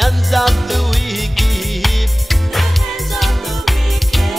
hands of the wicked. The hands of the wicked.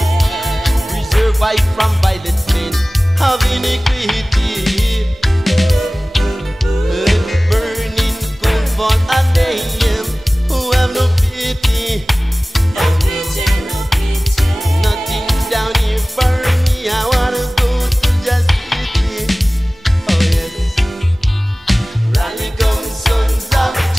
Preserve I from violent sin of iniquity.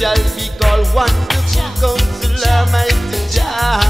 shall be called Wonderful Counselor, Mighty Jah.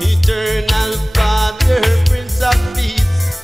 Eternal Father, Prince of Peace.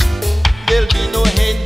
There'll be no end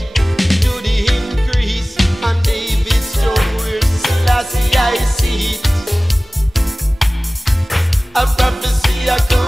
to the increase. and David's throne, where Selassie I sit. A prophecy I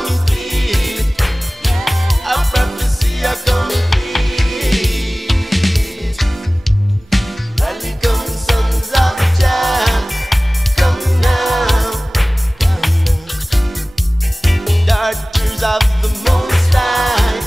waters of the moon's light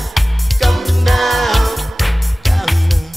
come now, down now.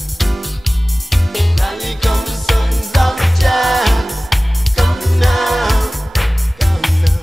Rally come sons of Jah, come now, down now.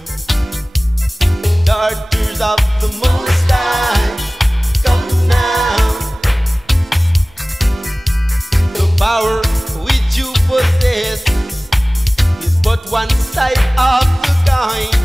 Daughters of the moon's light come now. The power which you possess is but one side of the coin.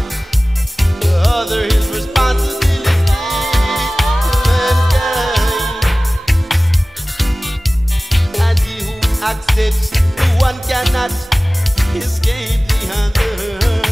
Accept, one cannot escape the hunger.